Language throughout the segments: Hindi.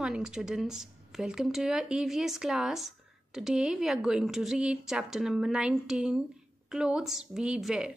morning, students. Welcome to your EVS class. Today we are going to read chapter number 19 Clothes We Wear.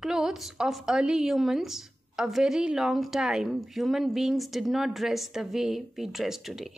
Clothes of early humans. A very long time, human beings did not dress the way we dress today.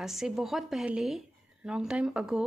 आज से बहुत पहले लॉन्ग टाइम अगो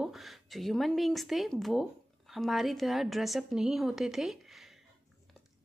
जो ह्यूमन बींग्स थे वो हमारी तरह ड्रेसअप नहीं होते थे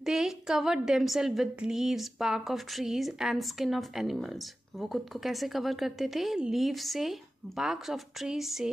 they covered themselves with leaves bark of trees and skin of animals वो खुद को कैसे कवर करते थे? लीव से बार्क्स ऑफ़ ट्रीज से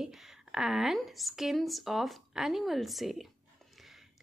एंड स्किन्स ऑफ़ एनिमल्स से।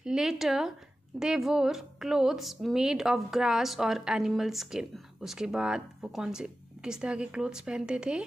Later they wore clothes made of grass और एनिमल स्किन उसके बाद वो कौन से, किस तरह के क्लोथ्स पहनते थे?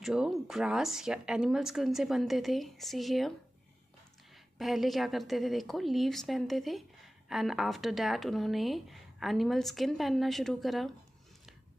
जो ग्रास या एनिमल स्किन से बनते थे। सी हेयर पहले क्या करते थे? देखो लीव्स पहनते थे। एंड आफ्टर डैट उन्होंने एनिमल स्किन पहनना शुरू करा।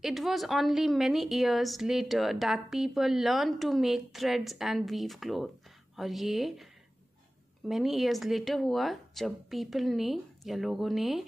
It was only many years later that people learn to make threads and weave cloth और ये मैनी ईयर्स लेटर हुआ जब पीपल ने या लोगों ने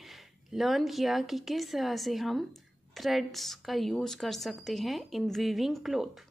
लर्न किया कि किस तरह से हम थ्रेड्स का यूज़ कर सकते हैं in weaving cloth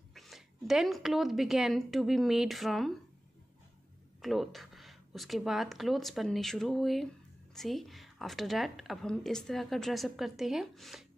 then cloth begin to be made from cloth उसके बाद क्लोथ्स बनने शुरू हुए। सी आफ्टर डैट अब हम इस तरह का ड्रेसअप करते हैं।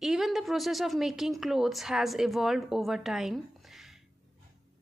Even the process of making clothes has evolve over time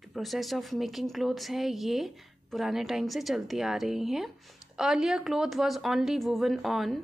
process of making clothes है, ये पुराने टाइम से चलती आ रही हैं। Earlier cloth was only woven on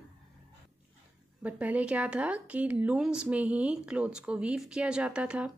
but पहले क्या था कि लूम्स में ही क्लोथ्स को वीव किया जाता था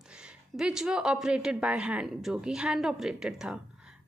विच व ऑपरेटेड बाय हैंड जो कि हैंड ऑपरेटेड था।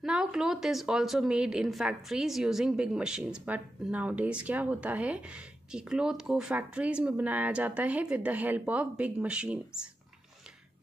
Now cloth is also made in factories using big machines but nowadays क्या होता है कि क्लोथ को फैक्ट्रीज में बनाया जाता है with the help of big machines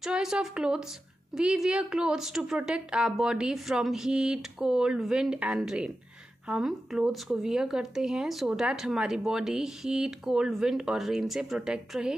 choice of clothes we wear clothes to protect our body from heat cold wind and rain हम क्लोथ्स को वियर करते हैं सो so डैट हमारी बॉडी हीट कोल्ड विंड और रेन से प्रोटेक्ट रहे.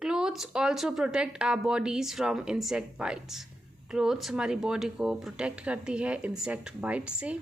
Clothes also protect our bodies from insect bites clothes हमारी बॉडी को प्रोटेक्ट करती है इंसेक्ट बाइट से।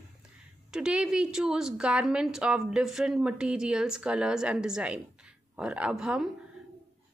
Today we choose garments of different materials colours and design और अब हम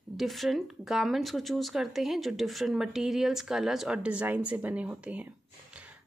डिफरेंट गारमेंट्स को चूज़ करते हैं जो डिफरेंट मटीरियल्स कलर्स और डिज़ाइन से बने होते हैं।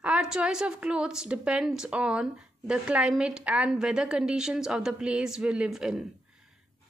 Our choice of clothes depends on the climate and weather conditions of the place we live in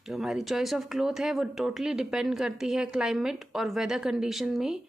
जो हमारी चॉइस ऑफ़ क्लोथ है वो टोटली totally डिपेंड करती है क्लाइमेट और वेदर कंडीशन में।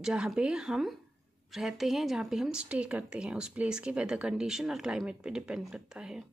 जहाँ पे हम रहते हैं, जहाँ पे हम स्टे करते हैं, उस प्लेस की वेदर कंडीशन और क्लाइमेट पे डिपेंड करता है।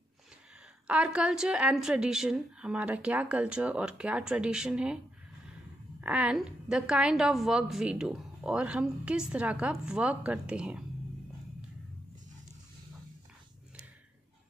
आर कल्चर एंड ट्रेडिशन हमारा क्या कल्चर और क्या ट्रेडिशन है? And the kind of work we do और हम किस तरह का वर्क करते हैं?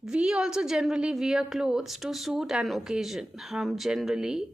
We also generally wear clothes to suit an occasion हम जनरली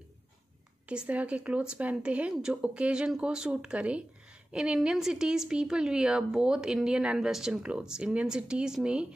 किस तरह के क्लोथ्स पहनते हैं जो ओकेजन को सूट करे? In Indian cities people wear both Indian and western clothes Indian cities में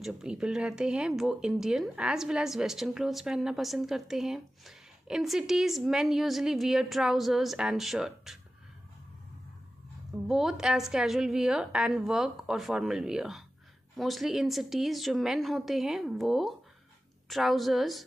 जो पीपल रहते हैं वो Indian as well as western clothes पहनना पसंद करते हैं। In cities man usually wear trousers and shirt both as casual wear and work और formal wear mostly in cities जो मैन होते हैं वो ट्राउज़र्स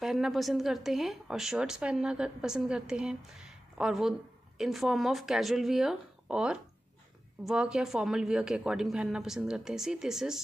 पहनना पसंद करते हैं और शर्ट्स पहनना कर, पसंद करते हैं। और वो in form of casual wear और वर्क या फॉर्मल वियर के अकॉर्डिंग पहनना पसंद करते हैं। See this is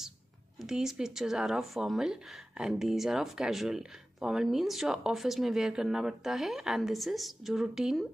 these pictures are of formal and these are of casual formal means जो ऑफ़िस में वेयर करना पड़ता है एंड दिस इज़ जो रूटीन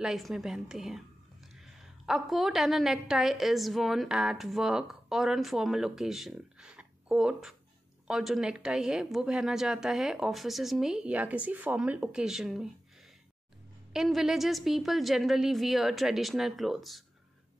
लाइफ में पहनते हैं। A coat and a neck tie is worn at work और ऑन फॉर्मल ओकेजन कोट और जो नेक टाई है, वो पहना जाता है ऑफ़िस में या किसी फॉर्मल ओकेजन में। In villages people generally wear traditional clothes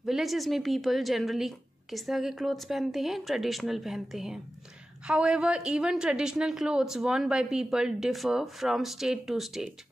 villages में पीपल जनरली किस तरह के क्लोथ्स पहनते हैं? ट्रेडिशनल पहनते हैं. However even traditional clothes worn by people differ from state to state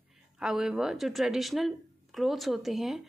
however जो ट्रेडिशनल क्लोथ्स होते हैं,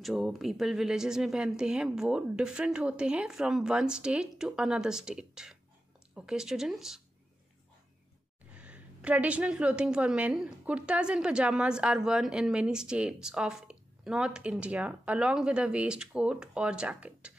जो पीपल विलेजेस में पहनते हैं, वो डिफरेंट होते हैं from one state to another state okay students Traditional clothing for men, kurtas and pajamas are worn in many states of North India along with a waistcoat or jacket.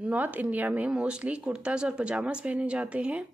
North India में मोस्टली कुर्ताज और पजामाज पहने जाते हैं।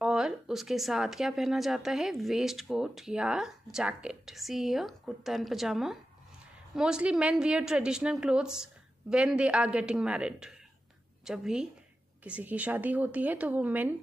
और उसके साथ क्या पहना जाता है? वेस्ट कोट या jacket see kurta and pyjama mostly man wear traditional clothes when they are getting married जब भी किसी की शादी होती है तो वो मेन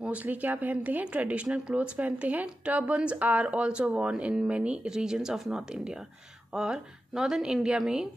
मोस्टली क्या पहनते हैं? ट्रेडिशनल क्लोथ्स पहनते हैं. Turbans are also worn in many regions of north India और नॉर्दर्न इंडिया में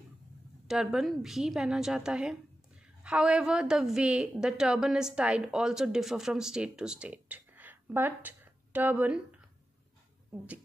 टर्बन भी पहना जाता है. However the way the turban is tied also differ from state to state but turban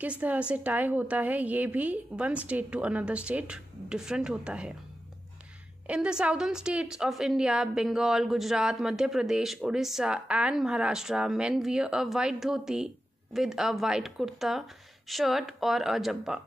किस तरह से टाई होता है, ये भी one state to another state different होता है. In the southern states of India Bengal Gujarat Madhya Pradesh Orissa and Maharashtra man wear a white dhoti with a white kurta shirt और अ जब्बा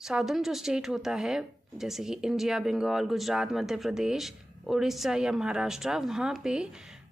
साउदर्न जो स्टेट होता है, जैसे कि इंडिया बंगाल गुजरात मध्य प्रदेश उड़ीसा या महाराष्ट्र वहाँ पे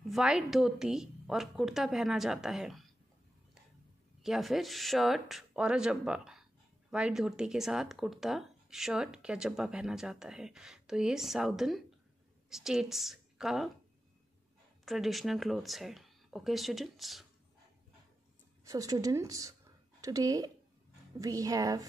वाइट धोती और कुर्ता पहना जाता है। या फिर शर्ट और जब्बा वाइट धोती के साथ कुर्ता शर्ट या जब्बा पहना जाता है। तो ये साउदर्न स्टेट्स का ट्रेडिशनल क्लोथ्स है। Okay students so students today we have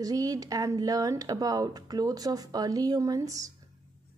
read and learn about clothes of early humans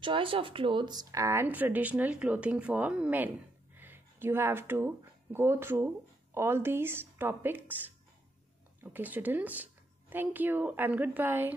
choice of clothes and traditional clothing for men you have to go through all these topics okay students thank you and goodbye